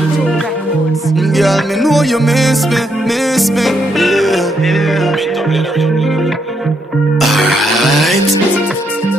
Mm, girl, me know you miss me, miss me. Yeah. Alright.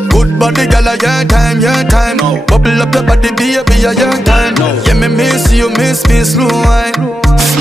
Good body, girl, a your time, your time. Bubble up your body, baby, a your time. Yeah, me miss you, miss me, slow wine, slow wine.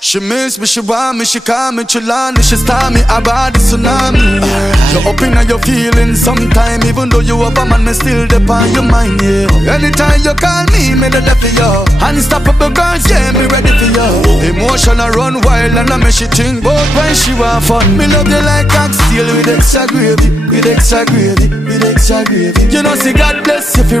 She miss me, she want me, she call me, she land she star me, about the tsunami, yeah. You up in your feelings sometime, even though you have a man, me still dep on your mind, yeah. Anytime you call me, me the for you. Unstoppable girls, yeah, me ready for you. Emotional run wild and I make she think about when she want fun. Me love you like oxtail with extra gravy, with extra gravy, with extra gravy. You know, see God bless if you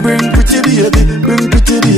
bring pretty baby, bring pretty baby,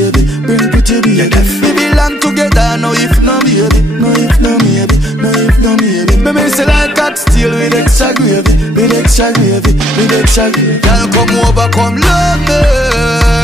bring pretty baby. We belong together, no if no baby. No if no maybe, no if no maybe Me me say like hot steel with extra gravy With extra gravy, with extra gravy Girl come over, come love me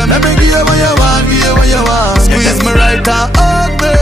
Let me give you what you want, give you what you want Squeeze me right and hug me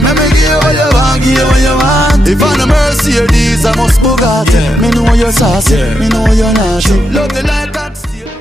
Let me give you what you want, give you what you want If I'm a Mercedes, I must Bugatti yeah. Me know you're sassy, yeah. me know you're naughty Love the like hot steel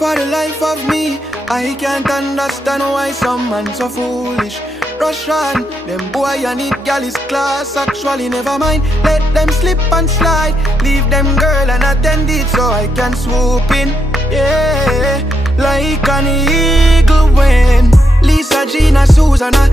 For the life of me, I can't understand why some man so foolish rush on. Them boy and it gal is class. Actually, never mind. Let them slip and slide. Leave them girl and attend it so I can swoop in. Yeah, like an eagle when Lisa, Gina, Susanna,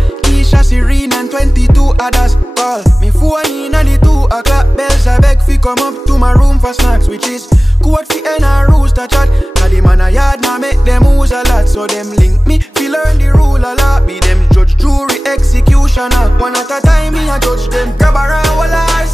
Keisha, Serena, and 22 others. Call me phone in at the 2 o'clock bells. I beg fi come up to my room for snacks, which is Quote fi and a rooster chat. Cause the man a yard now make them use a lot. So them link me, fi learn the rule a lot. Be them judge, jury, executioner. One at a time me a judge them. Grab around while I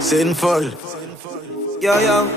Sinful. Yo, yo.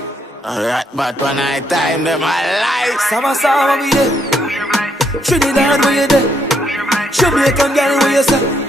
Alright, but one night time, them I like. Sama Sama, we there. Trinidad, where you there? Jamaican girl, where you say?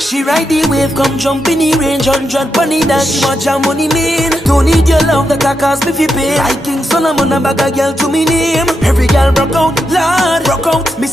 She ride the wave, come jump in the range Hundred bunny that she want your money mean Don't need your love, that can cost me fi pay Like King Solomon, a bag a girl to me name Every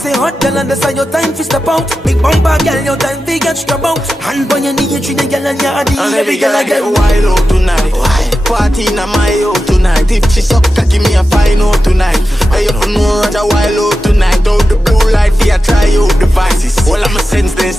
say hot girl, and that's your time fi step out. Big bumper girl, your time fi get strap out. Hand on your knee, you treat the girl and your body. And every girl I get wild out tonight. Party in my out tonight. If she suck cocky, me a find out tonight. I don't know Roger wild out tonight. Out the blue light, fi a try out devices All my sense then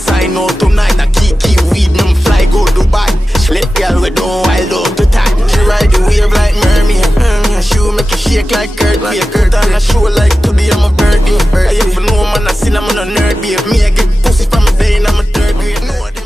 shake like Kurt Be a Kurt on a show like today I'm a birdie. I even know man I seen I'm on a nerd babe. Me I get pussy from a day and I'm a third grade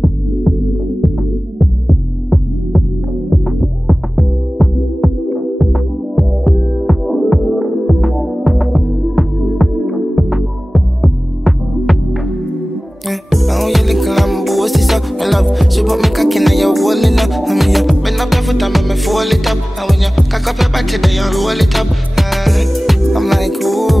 She put me cock in your hole in her. I mean, you bend up your foot and make me fold it up. And when you cock up your body, then you roll it up. Uh, I'm like, ooh,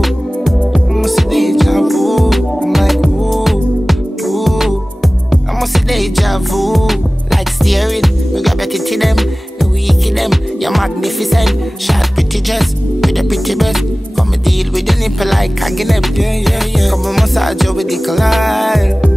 I must see deja vu. I'm like, ooh, ooh, I must see deja vu. Like steering, we got better to them. The weak in them, you're magnificent. Shot pretty dress with a pretty breast. Come and deal with the nipple like hugging them. Yeah, yeah, yeah. Come and massage you with the collide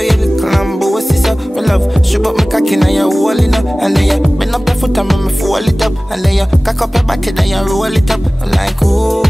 My love, cocky now you're up, and then you bend up your foot and me it up, and then you cock up your then you roll it up. I'm like, ooh,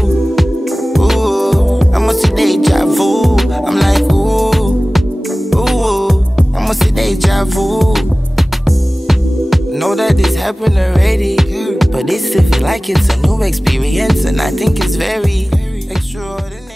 ooh, I must see deja vu. I'm like, ooh, ooh, I must see deja vu. Know that this happened already, but this if you like it's a new experience, and I think it's very extraordinary.